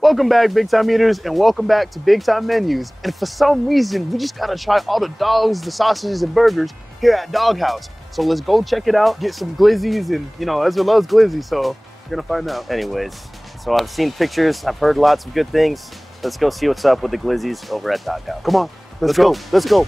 Welcome back, Big Time Eaters, and welcome back to Big Time Menus. And for some reason, we just gotta try all the dogs, the sausages, and burgers here at Dog Haus. So let's go check it out, get some glizzies, and you know, Ezra loves glizzy, so we're gonna find out. Anyways, so I've seen pictures, I've heard lots of good things. Let's go see what's up with the glizzies over at Dog Haus. Come on, let's, Let's go. go. Let's go.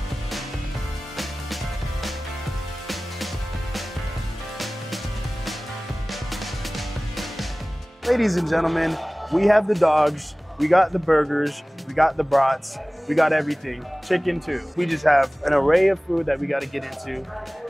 Ladies and gentlemen, we have the dogs, we got the burgers, we got the brats, we got everything. Chicken too. We just have an array of food that we gotta get into.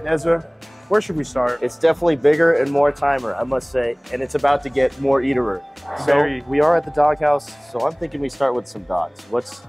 Ezra, where should we start? It's definitely bigger and more timer, I must say, and it's about to get more eaterer. So Very. we are at the Dog Haus, so I'm thinking we start with some dogs. What's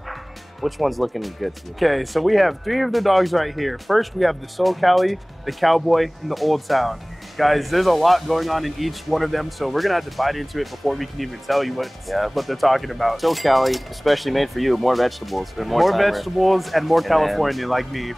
which one's looking good to you? Okay, so we have three of the dogs right here. First, we have the So Cali, the Cowboy, and the Old Town. Guys, there's a lot going on in each one of them, so we're gonna have to bite into it before we can even tell you what Yeah. what they're talking about. So Cali, especially made for you, more vegetables more, more vegetables and more And California, like me.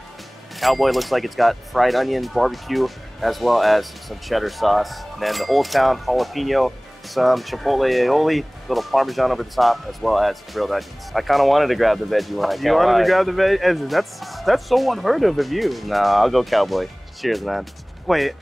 Cowboy looks like it's got fried onion, barbecue, as well as some cheddar sauce. And then the Old Town jalapeno, some chipotle aioli, little parmesan over the top, as well as grilled onions. I kind of wanted to grab the veggie one. I You wanted lie. to grab the veggie? That's that's so unheard of of you. No, I'll go cowboy. Cheers, man. Wait,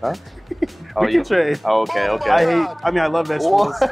Huh? Oh, we can trade. Oh, okay, okay. I hate. I mean, I love vegetables. I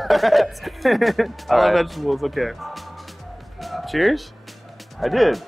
love right. vegetables. Okay. Cheers. I did.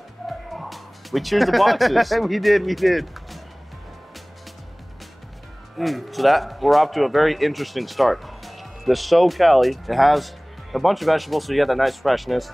We cheers the boxes. we did. We did. Mm, so that we're off to a very interesting start. The So Cali, it has a bunch of vegetables, so you get that nice freshness,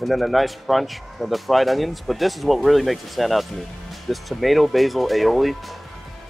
and then the nice crunch of the fried onions. But this is what really makes it stand out to me. This tomato basil aioli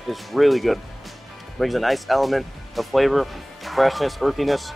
is really good. Brings a nice element of flavor, freshness, earthiness.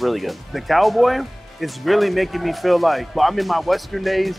Really good. the cowboy is really making me feel like well, I'm in my Western days.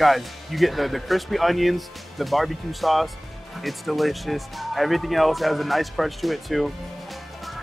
Guys, you get the, the crispy onions, the barbecue sauce. It's delicious. Everything else has a nice crunch to it too.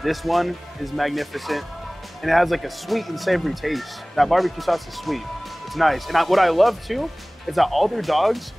This one is magnificent. And it has like a sweet and savory taste. That barbecue sauce is sweet. It's nice. And I, what I love too is that all their dogs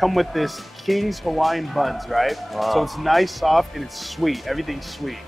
come with this King's Hawaiian buns, right? Wow. So it's nice, soft, and it's sweet. Everything's sweet.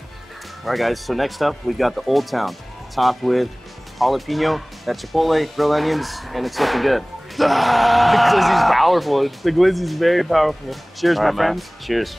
All right, guys. So next up, we've got the Old Town, topped with jalapeno, that chipotle, grilled onions, and it's looking good. because he's powerful. The glizzy's very powerful. Cheers, All my man. friends. Cheers.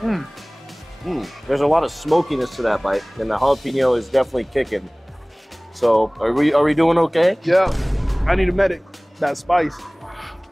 Mm. There's a lot of smokiness to that bite, and the jalapeno is definitely kicking. So, are we are we doing okay? Yeah, I need a medic. That spice.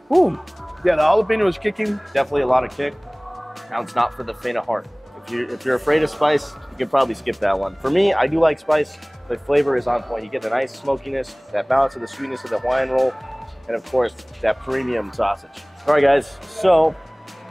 Whew. Yeah, the jalapeno was kicking. Definitely a lot of kick. Now it's not for the faint of heart. If you're, if you're afraid of spice, you can probably skip that one. For me, I do like spice. The flavor is on point. You get the nice smokiness, that balance of the sweetness of the Hawaiian roll, and of course that premium sausage. All right, guys. So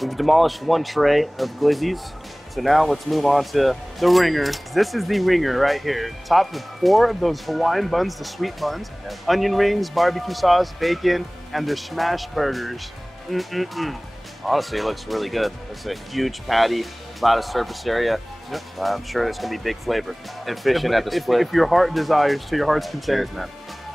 we've demolished one tray of glizzies. So now let's move on to The ringer. This is the ringer right here. Topped with four of those Hawaiian buns, the sweet buns, onion rings, barbecue sauce, bacon, and the smash burgers. Mm-mm-mm. honestly, it looks really good. It's a huge patty, a lot of surface area. Yep. Uh, I'm sure there's gonna be big flavor. Efficient If, at the if- split. if your heart desires to your heart's content. Cheers, man.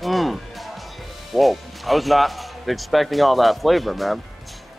Mmm. Whoa. I was not expecting all that flavor, man.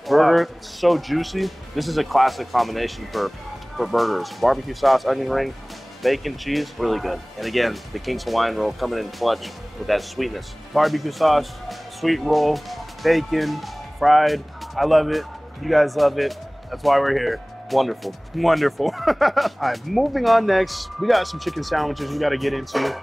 Burger, so juicy. This is a classic combination for, for burgers. Barbecue sauce, onion ring, bacon, cheese, really good. And again, the King's Hawaiian roll coming in clutch with that sweetness. Barbecue sauce, sweet roll, bacon, fried. I love it. You guys love it. That's why we're here. Wonderful. Wonderful. All right, moving on next. We got some chicken sandwiches we got to get into.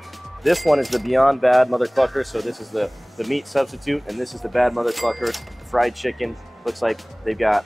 This one is the Beyond Bad Mother Clucker. So this is the, the meat substitute, and this is the Bad Mother Clucker fried chicken. Looks like they've got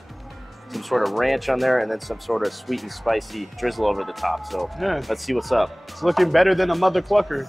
some sort of ranch on there, and then some sort of sweet and spicy drizzle over the top. So Yeah, let's see what's up. it's looking better than a mother clucker.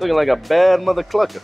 Looking like a bad Mother Clucker.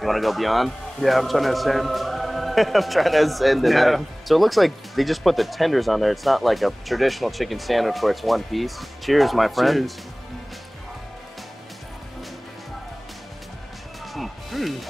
You want to go Beyond? Yeah, I'm trying to ascend. I'm trying to send it. Yeah. So it looks like they just put the tenders on there. It's not like a traditional chicken sandwich where it's one piece. Cheers, my friend. Cheers. Mm.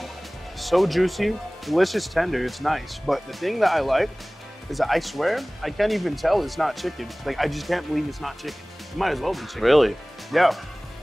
So juicy, delicious tender. It's nice. But the thing that I like is that I swear I can't even tell it's not chicken. Like I just can't believe it's not chicken. It might as well be chicken. Really? Yeah,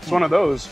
it's one of those.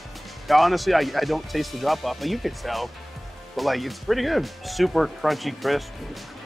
Yeah, honestly, I, I don't taste the drop off. Like you can tell, but like it's pretty good. Super crunchy, crisp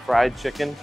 fried chicken.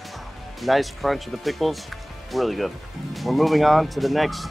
nice crunch of the pickles. Really good. We're moving on to the next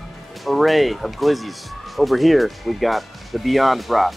array of glizzies. Over here, we've got the Beyond Brat,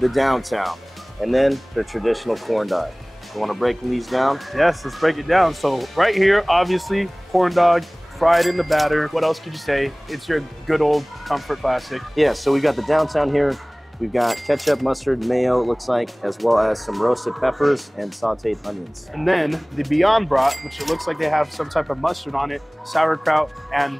the Downtown, and then the traditional corn dog. You want to break these down? Yes, let's break it down. So right here, obviously, corn dog, fried in the batter. What else could you say? It's your good old comfort classic. Yeah, so we've got the Downtown here. We've got ketchup, mustard, mayo, it looks like, as well as some roasted peppers and sauteed onions. And then the Beyond Brat, which it looks like they have some type of mustard on it, sauerkraut and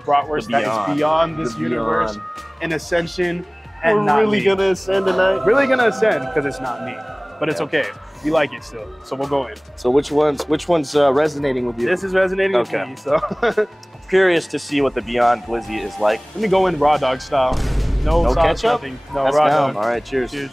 bratwurst that Beyond. beyond this The universe, Beyond. an ascension, and We're not really me. gonna ascend tonight. really gonna ascend because it's not me, but it's Yeah. okay. We like it still, so we'll go in. So which one's which one's uh, resonating with you? This is resonating Okay. with me, so let curious to see what the Beyond Glizzy is like. Let me go in raw dog style. No, No sauce, ketchup? nothing. No That's raw down. dog. All right, cheers. Cheers.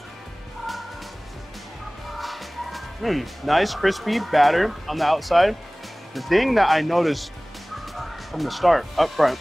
Hmm, nice crispy batter on the outside. The thing that I noticed from the start, up front,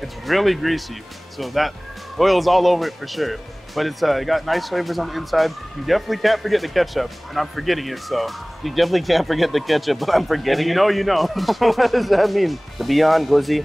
it's really greasy. So that oil's all over it for sure. But it's uh, got nice flavors on the inside. You definitely can't forget the ketchup, and I'm forgetting it. So You definitely can't forget the ketchup, but I'm if forgetting you it. know, you know. what does that mean? The Beyond Glizzy,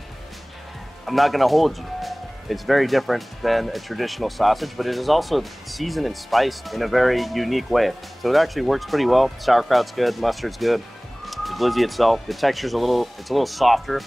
I'm not gonna hold you. It's very different than a traditional sausage, but it is also seasoned and spiced in a very unique way. So it actually works pretty well. Sauerkraut's good, mustard's good. The glizzy itself, the texture's a little, it's a little softer.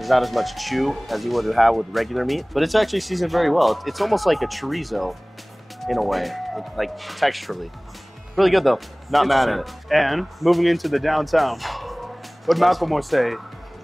There's not as much chew as you would have with regular meat, but it's actually seasoned very well. It's, almost like a chorizo in a way, like texturally. Really good though. Not mad at it. And moving into the downtown, what Malcolm say?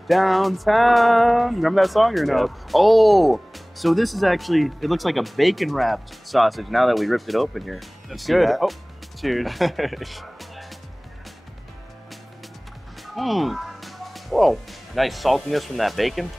Downtown. Remember that song or no? Oh, so this is actually, it looks like a bacon wrapped sausage now that we ripped it open here. That's good. that? Oh, cheers. Mmm. Whoa. Nice saltiness from that bacon.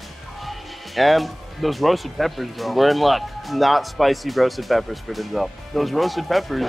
And Those roasted peppers, bro. we're in luck. Not spicy roasted peppers for Denzel. Those roasted peppers.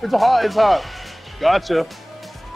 It's hot. It's hot. Gotcha.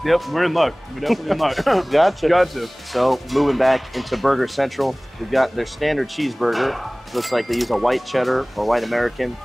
Yep, we're in luck. We're definitely in luck. Gotcha. gotcha. So moving back into Burger Central, we've got their standard cheeseburger. Looks like they use a white cheddar or white American,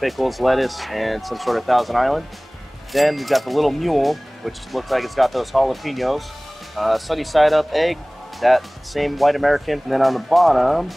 pickles, lettuce, and some sort of Thousand Island. Then we've got the little mule, which looks like it's got those jalapenos, uh, sunny side up egg, that same white American, and then on the bottom,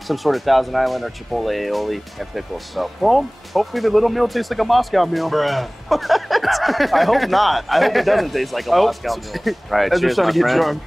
some sort of Thousand Island or Chipotle aioli and pickles. So Well, hopefully the little meal tastes like a Moscow mule. I hope not. I hope it doesn't taste like a I Moscow so. mule. All right, As we're cheers, trying my to get friend. drunk.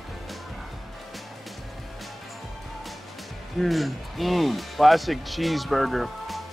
Mm, Mm. classic cheeseburger.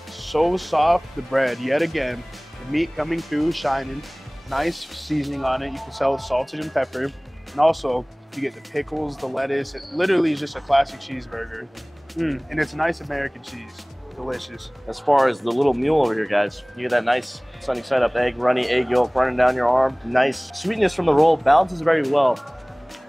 So soft, the bread, yet again. The meat coming through, shining. Nice seasoning on it. You can tell it's salted and pepper. And also, you get the pickles, the lettuce. It literally is just a classic cheeseburger. Mm, and it's nice American cheese. Delicious. As far as the little mule over here, guys, you get that nice sunny side up egg, runny egg yolk running down your arm. Nice sweetness from the roll, balances very well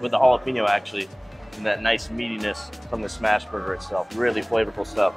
with the jalapeno actually, and that nice meatiness from the smash burger itself. Really flavorful stuff.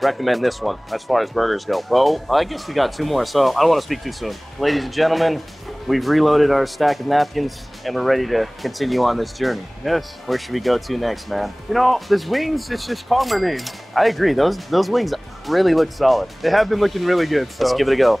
Recommend this one as far as burgers go. Well, I guess we got two more, so I don't want to speak too soon. Ladies and gentlemen, we've reloaded our stack of napkins and we're ready to continue on this journey. Yes. Where should we go to next, man? You know, this wings, it's just called my name. I agree. Those those wings really look solid. They have been looking really good. So Let's give it a go.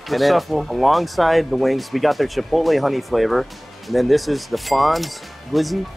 let's And then shuffle. alongside the wings, we got their chipotle honey flavor. And then this is the Fonz glizzy.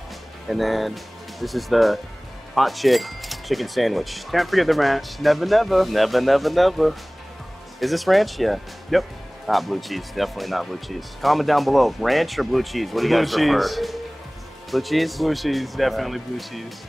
And then this is the hot chick chicken sandwich. Can't forget the ranch. Never, never. Never, never, never. Is this ranch? Yeah. Yep. Not blue cheese. Definitely not blue cheese. Comment down below. Ranch or blue cheese? What do you Blue guys prefer? cheese. Blue cheese? Blue cheese, definitely blue cheese.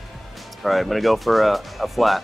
All right, I'm gonna go for a, a flat.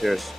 Cheers.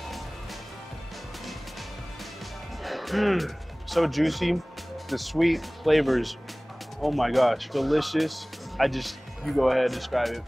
Mm, so juicy. The sweet flavors. Oh my gosh, delicious. I just, you go ahead and describe it.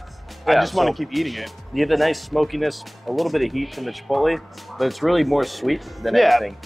I Yeah, just want to keep eating it. You get the nice smokiness, a little bit of heat from the chipotle, but it's really more sweet than Yeah. anything.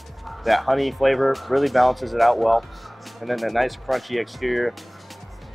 That honey flavor really balances it out well. And then the nice crunchy exterior.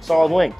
Solid wing.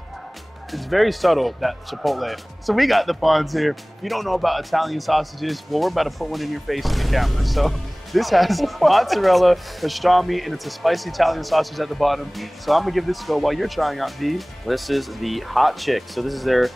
It's very subtle, that chipotle. So we got the Fonz here. If you don't know about Italian sausages, well, we're about to put one in your face in the camera. So this has mozzarella, pastrami, and it's a spicy Italian sausage at the bottom. Mm-hmm. So I'm gonna give this a go while you're trying out V. This is the hot chick. So this is their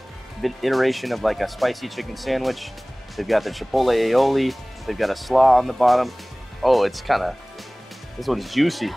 iteration of like a spicy chicken sandwich. They've got the chipotle aioli. They've got a slaw on the bottom. Oh, it's kind of, this one's juicy.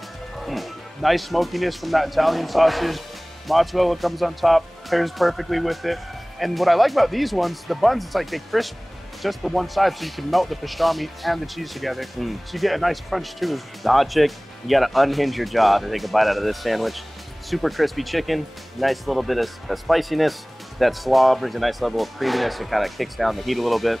Mm. Nice smokiness from that Italian sausage. Mozzarella comes on top, pairs perfectly with it. And what I like about these ones, the buns, it's like they crisp just the one side so you can melt the pastrami and the cheese together. Mm. So you get a nice crunch too. The hot chick, you gotta unhinge your jaw to take a bite out of this sandwich. Super crispy chicken, nice little bit of, of spiciness. That slaw brings a nice level of creaminess and kind of kicks down the heat a little bit.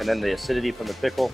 And then the acidity from the pickle.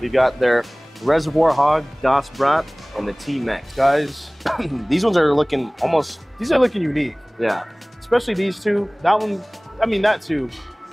We've got their Reservoir Hog, Das Brat, and the T-Mex. Guys, These ones are looking almost, these are looking unique, yeah, especially these two. That one, I mean that too.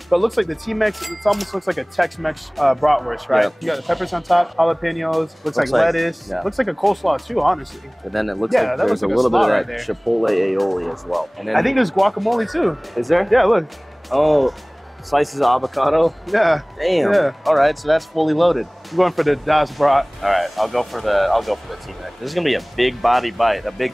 But it looks like the T-Mex, it almost looks like a Tex-Mex uh, bratwurst, right? Yeah. You got the peppers on top, jalapenos, looks, like, like- lettuce. yeah. Looks like a coleslaw too, honestly. and then it looks Yeah, like there's looks a like a little bit of that right chipotle aioli as well. And then, I think there's guacamole too. is there? Yeah, look. Oh, slices of avocado. Yeah, Damn. Yeah. All right, so that's fully loaded. I'm going for the Das Brat. All right, I'll go for the I'll go for the T-Mex. This is gonna be a big body bite, a big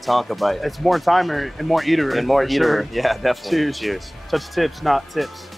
Tonka bite, It's more timer and more eater. and more eater. sure. Yeah, definitely. Cheers. Cheers. Touch tips, not tips.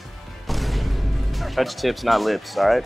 Touch tips, not lips. All right.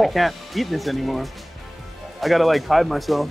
I can't eat this anymore. I gotta like hide myself.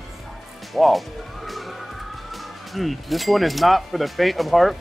Wow. Mm, this one is not for the faint of heart.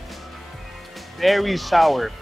Very sour.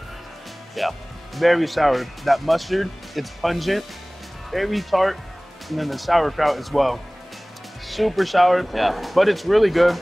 Yeah. Very sour. That mustard, it's pungent, very tart, and then the sauerkraut as well. Super sour, Yeah. but it's really good.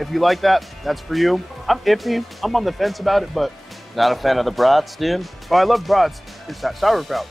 If you like that, that's for you. I'm iffy. I'm on the fence about it, but Not a fan of the brats, dude. oh, I love brats. It's that sauerkraut.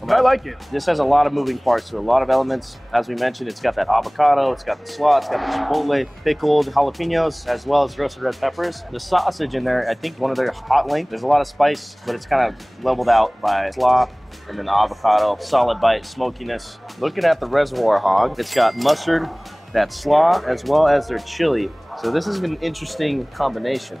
But I like it. This has a lot of moving parts to it, a lot of elements. As we mentioned, it's got that avocado, it's got the slaw, it's got the chipotle, pickled jalapenos, as well as roasted red peppers. The sausage in there, I think one of their hot links. There's a lot of spice, but it's kind of leveled out by slaw and then the avocado, solid bite, smokiness. Looking at the reservoir hog, it's got mustard, that slaw, as well as their chili. So this is an interesting combination.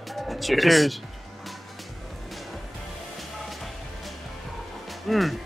Cheers. Cheers. Mm.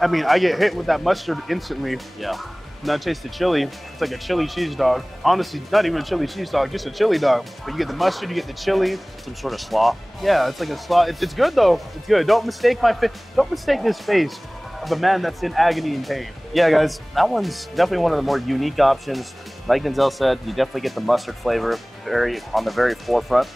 I mean, I get hit with that mustard instantly. Yeah. And I taste the chili. It's like a chili cheese dog. Honestly, not even a chili cheese dog, just a chili dog. But you get the mustard, you get the chili. Some sort of slaw. Yeah, it's like a slot. It's, it's good though. It's good. Don't mistake my face. Don't mistake this face of a man that's in agony and pain. Yeah, guys, that one's definitely one of the more unique options. Like Denzel said, you definitely get the mustard flavor very on the very forefront.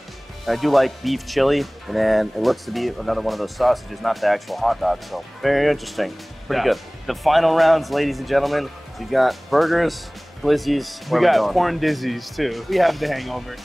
I do like beef chili, and then it looks to be another one of those sausages, not the actual hot dog. So very interesting, pretty Yeah. good. The final rounds, ladies and gentlemen, we got burgers, glizzies. We got going? corn dizzies too. We have the hangover.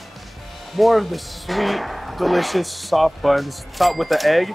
More of the sweet, delicious, soft buns, topped with the egg,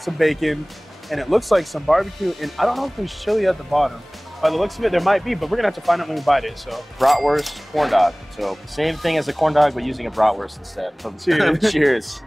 some bacon, and it looks like some barbecue. And I don't know if there's chili at the bottom. By the looks of it, there might be, but we're gonna have to find out when we bite it. So bratwurst corn dog. So same thing as a corn dog, but using a bratwurst instead. So, Cheers. cheers.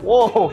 Whoa,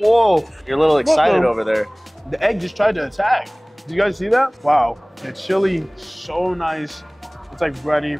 whoa! You're a little excited Whoa. over there. the egg just tried to attack. Did you guys see that? Wow, the chili so nice. It's like runny.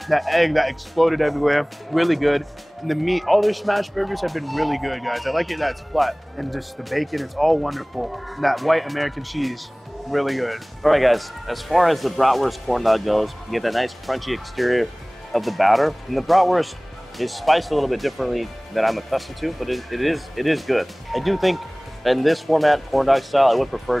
That egg that exploded everywhere, really good. And the meat, all their smash burgers have been really good, guys. I like it that it's flat and just the bacon, it's all wonderful. And that white American cheese, really good. All right, guys. As far as the bratwurst corn dog goes, you get that nice crunchy exterior of the batter, and the bratwurst is spiced a little bit differently than I'm accustomed to, but it, it is it is good. I do think in this format, corn dog style, I would prefer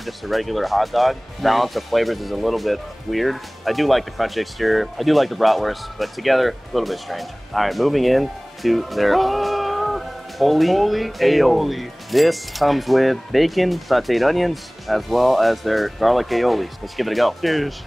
just a regular hot dog. Mm. Balance of flavors is a little bit weird. I do like the crunchy exterior. I do like the bratwurst, but together a little bit strange. All right, moving in to their holy Holy aioli. aioli. This comes with bacon, sauteed onions, as well as their garlic aiolis. Let's give it a go. Cheers.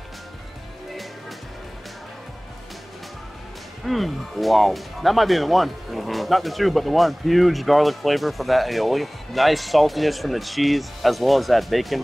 Wow. That might be the one. Mhm. Not the two, but the one. Huge garlic flavor from that aioli. Nice saltiness from the cheese, as well as that bacon.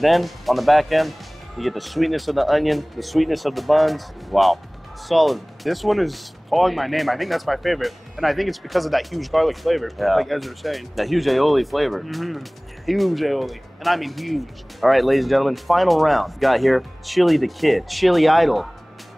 Then on the back end, you get the sweetness of the onion, the sweetness of the buns. Wow. Solid. This one is calling my name. I think that's my favorite. And I think it's because of that huge garlic flavor, Yeah. like Ezra was saying. That huge aioli flavor. hmm Huge aioli. And I mean huge. All right, ladies and gentlemen, final round. Got here Chili the Kid, Chili Idol,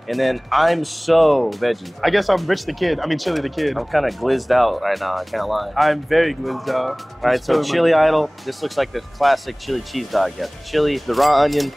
and then I'm so veggie. I guess I'm Rich the Kid. I mean Chili the Kid. I'm kind of glizzed out right now. I can't lie. I'm very glizzed out. All right, so chili idol. This looks like the classic chili cheese dog. Got chili, the raw onion,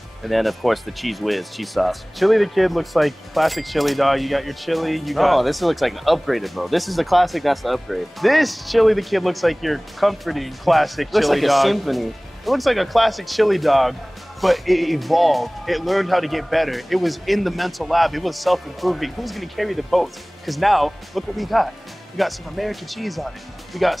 and then of course the cheese whiz, cheese sauce. Chili the Kid looks like classic chili dog. You got your chili. You got Oh, this looks like an upgraded, bro. This is the classic. That's the upgrade. this Chili the Kid looks like your comforting classic Looks chili like a dog. symphony. It looks like a classic chili dog but it evolved. It learned how to get better. It was in the mental lab. It was self-improving. Who's going to carry the boat? Because now, look what we got. We got some American cheese on it. We got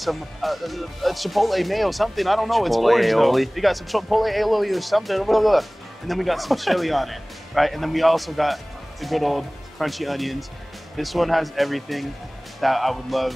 some uh, uh, uh, chipotle mayo, something. I don't know. it's Chipotle orange though. aioli. We got some chipotle aioli or something. Blah, blah, blah. And then we got some chili on it, right? And then we also got the good old crunchy onions. This one has everything that I would love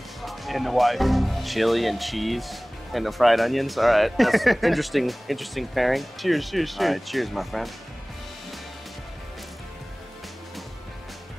in a wife. Chili and cheese and the fried onions. All right, that's interesting. Interesting pairing. Cheers, cheers, cheers. All right, cheers, my friend.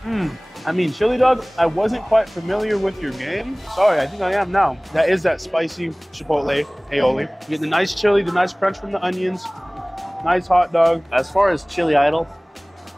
Mm, I mean, chili dog, I wasn't quite familiar with your game. Sorry, I think I am now. That is that spicy chipotle aioli. You get the nice chili, the nice crunch from the onions, nice hot dog. As far as chili idol,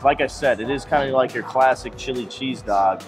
like I said, it is kind of like your classic chili cheese dog,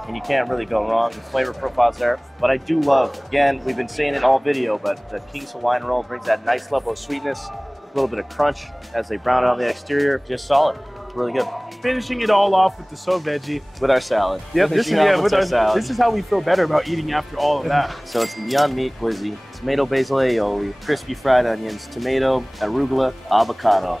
and you can't really go wrong. The flavor profile's there, but I do love. Again, we've been saying it all video, but the King's Hawaiian roll brings that nice level of sweetness, a little bit of crunch as they brown it on the exterior. Just solid, really good Finishing it all off with the so veggie. with our salad. Yep, this is yeah, with with our our, salad. this is how we feel better about eating after all of that. So it's the Beyond Meat Glizzy, tomato basil aioli, crispy fried onions, tomato, arugula, avocado.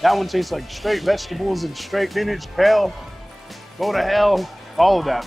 That one tastes like straight vegetables and straight vintage kale. Go to hell, all of that.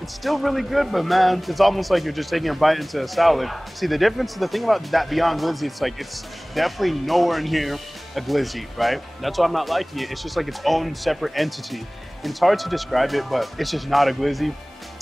It's still really good, but man, it's almost like you're just taking a bite into a salad. See, the difference, the thing about that Beyond Glizzy, it's like it's definitely nowhere near a Glizzy, right? That's why I'm not liking it. It's just like its own separate entity. It's hard to describe it, but it's just not a Glizzy.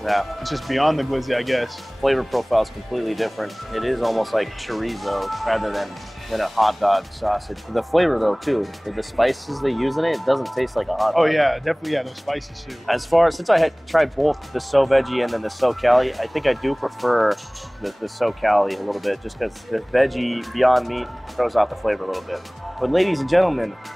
Yeah, It's just beyond the Glizzy, I guess. flavor profile is completely different. It is almost like chorizo rather than than a hot dog sausage. The flavor though too, the- the spices they use in it, it doesn't taste like a hot Oh dog. Oh, yeah, definitely yeah, those spices too. As far as, since I had tried both the So Veggie and then the So Cali, I think I do prefer the, the So Cali a little bit just because the veggie Beyond Meat throws out the flavor a little bit. But ladies and gentlemen,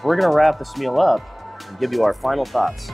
we're gonna wrap this meal up and give you our final thoughts.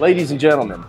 Ladies and gentlemen,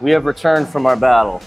we have returned from our battle,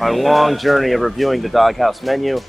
our long journey of reviewing the Dog Haus menu,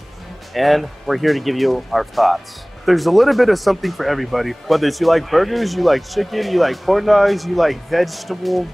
and we're here to give you our thoughts. There's a little bit of something for everybody. Whether it's you like burgers, you like chicken, you like corn dogs, you like vegetable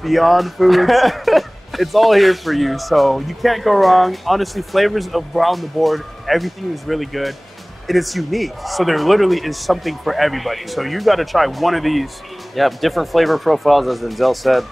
beyond foods. it's all here for you. So you can't go wrong. Honestly, flavors around the board, everything is really good. It is unique. So there literally is something for everybody. So you got to try one of these. Yep, different flavor profiles, as Denzel said.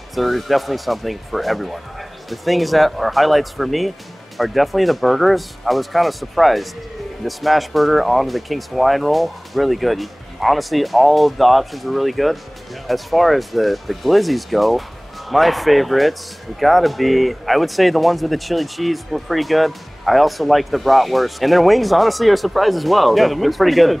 So there's definitely something for everyone. The things that are highlights for me are definitely the burgers. I was kind of surprised. The smash burger onto the King's Hawaiian roll, really good. Honestly, all of the options were really good. Yeah. As far as the, the glizzies go, my favorites gotta be, I would say the ones with the chili cheese were pretty good. I also like the bratwurst. And their wings, honestly, are a surprise as well. Yeah, They're- the they're pretty pretty good. good.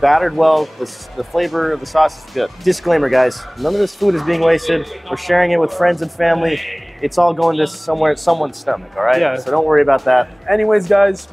Battered well. The, the flavor of the sauce is good. Disclaimer, guys: none of this food is being wasted. We're sharing it with friends and family. It's all going to somewhere, someone's stomach. All right. Yeah. So don't worry about that. Anyways, guys,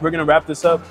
we're going to wrap this up.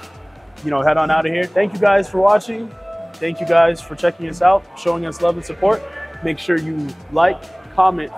You know, head on out of here. Thank you guys for watching. Thank you guys for checking us out, showing us love and support. Make sure you like, comment,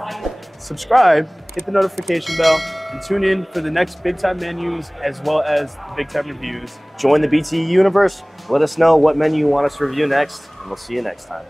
subscribe, hit the notification bell, and tune in for the next big time menus as well as the big time reviews. Join the BTE universe. Let us know what menu you want us to review next, and we'll see you next time.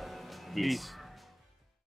Peace. Peace.